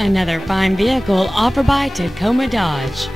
Another fine vehicle offered by Tacoma Dodge.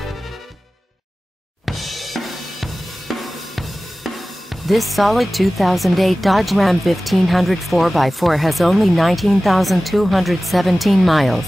This solid 2008 Dodge Ram 1500 4x4 has only 19,217 miles.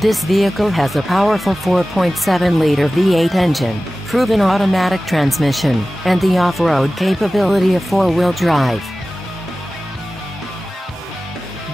This vehicle has a powerful 4.7-liter V8 engine, proven automatic transmission, and the off-road capability of four-wheel drive.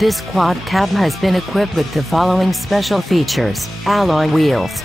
This quad cab has been equipped with the following special features, alloy wheels.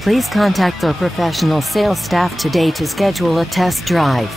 Please contact our professional sales staff today to schedule a test drive.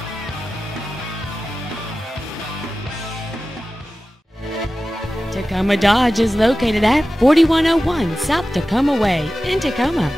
Tacoma Dodge is located at 4101 South Tacoma Way in Tacoma.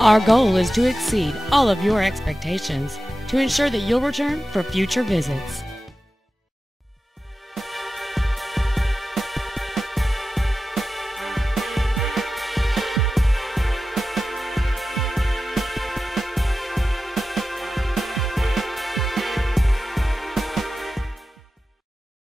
Our goal is to exceed all of your expectations to ensure that you'll return for future visits.